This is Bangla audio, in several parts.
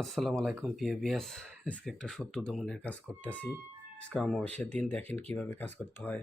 আসসালামু আলাইকুম, প্রিয় বিএস আজকে একটা সত্য দমনের কাজ করতেছি। আজকে অমাবস্যার দিন, দেখেন কীভাবে কাজ করতে হয়।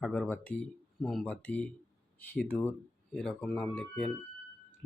আগরবাতি, মোমবাতি, সিঁদুর, এরকম নাম লিখবেন,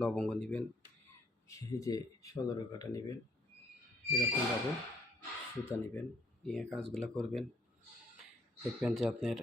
লবঙ্গ নেবেন যে সদর কাটা নেবেন, এরকমভাবে সুতা নেবেন, নিয়ে কাজগুলো করবেন। দেখবেন যে আপনার,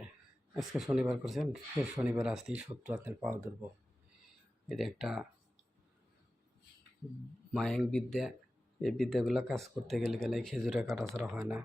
আজকে শনিবার করছেন, ফের শনিবার আসতেই সত্য আপনার পাওয়া ধরবো। এটা একটা মায়াং বিদ্যা এই বিদ্যাগুলো কাজ করতে গেলে গেলে খেজুরে কাটা ছাড়া হয় না।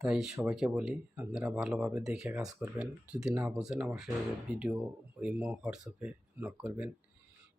তাই সবাইকে বলি, আপনারা ভালোভাবে দেখে কাজ করবেন। যদি না বোঝেন, আমার সাথে ভিডিও, ইমো হোয়াটসঅ্যাপে নক করবেন।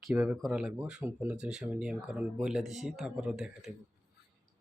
কীভাবে করা লাগবে? সম্পূর্ণ জিনিস আমি নিয়মকরণ বলে দিছি, তারপরেও দেখা দেব।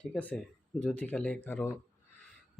ঠিক আছে? যদি কালে কারও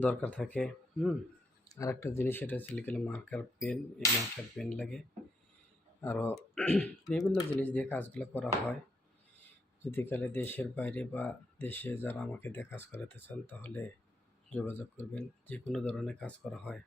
দরকার থাকে, হুম? আর একটা জিনিস সেটা হচ্ছে গেলে মার্কার পেন এই মার্কার পেন লাগে। আরও বিভিন্ন জিনিস দিয়ে কাজগুলো করা হয়। যদি কালে দেশের বাইরে বা দেশে যারা আমাকে দিয়ে কাজ করাতে চান, তাহলে যোগাযোগ করবেন। যে কোনো ধরনের কাজ করা হয়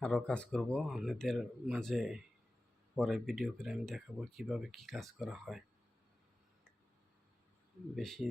আরও কাজ করব। আপনাদের মাঝে পরে ভিডিও করে আমি দেখাবো কীভাবে কি কাজ করা হয়। বেশি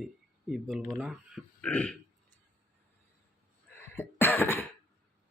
ই বলব না।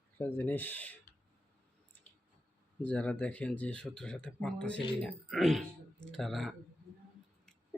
একটা জিনিস, যারা দেখেন যে শত্রুর সাথে পারতেছিলি না তারা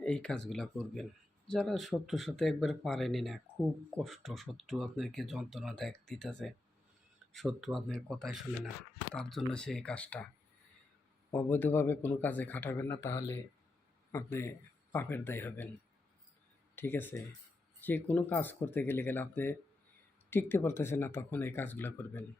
এই কাজগুলো করবেন। যারা শত্রুর সাথে একবারে পারেনি না, খুব কষ্ট। শত্রু আপনাকে যন্ত্রণা দেখ, দিতেছে। শত্রু আপনার কথাই শোনে না, তার জন্য সেই কাজটা। অবৈধভাবে কোনো কাজে খাটাবেন না, তাহলে আপনি পাপের দায়ী হবেন। ঠিক আছে? যে কোনো কাজ করতে গেলে গেলে আপনি টিকতে পারতেছেন না, তখন এই কাজগুলো করবেন।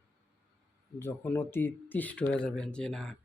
যখন অতি তিষ্ট হয়ে যাবেন যে, না,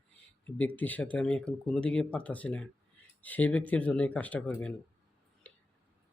ব্যক্তির সাথে আমি এখন কোনো দিকে পারতাছি না। সেই ব্যক্তির জন্য এই কাজটা করবেন।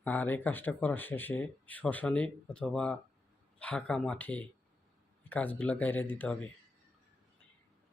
আর এই কাজটা করার শেষে শ্মশানে অথবা ফাঁকা মাঠে কাজগুলো গাইরে দিতে হবে।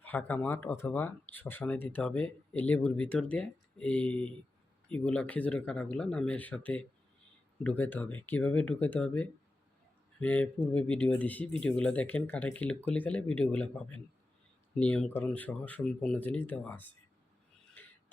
ফাঁকা মাঠ অথবা শ্মশানে দিতে হবে। এই লেবুর ভিতর দিয়ে এই এগুলা খেজুরের কাটাগুলো নামের সাথে ঢুকাতে হবে। কীভাবে ঢুকাতে হবে? আমি পূর্বে ভিডিও দিছি, ভিডিওগুলো দেখেন কাটা ক্লিক করলে গেলে ভিডিওগুলো পাবেন। নিয়মকরণ সহ সম্পূর্ণ জিনিস দেওয়া আছে।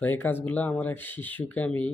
তো এই কাজগুলো আমার এক শিশুকে আমি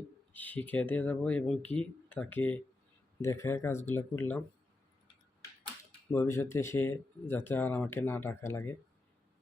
শিখিয়ে দিয়ে যাব এবং কি তাকে দেখায় কাজগুলো করলাম। ভবিষ্যতে সে যাতে আর আমাকে না ডাকা লাগে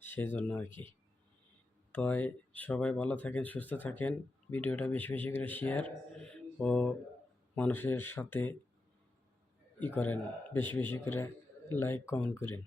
সেই জন্য আর কি। তো সবাই ভালো থাকেন, সুস্থ থাকেন। ভিডিওটা বেশি বেশি করে শেয়ার ও মানুষের সাথে ই করেন, বেশি বেশি করে লাইক কমেন্ট করেন।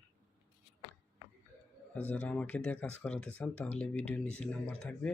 আর যারা আমাকে দিয়ে কাজ করাতে চান, তাহলে ভিডিওর নিচে নাম্বার থাকবে।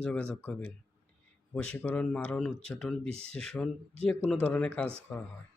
যোগাযোগ করবেন। বশীকরণ মারণ উচ্চাটন বিশ্লেষণ যে কোনো ধরনের কাজ করা হয়।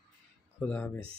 খোদা হাফেজ।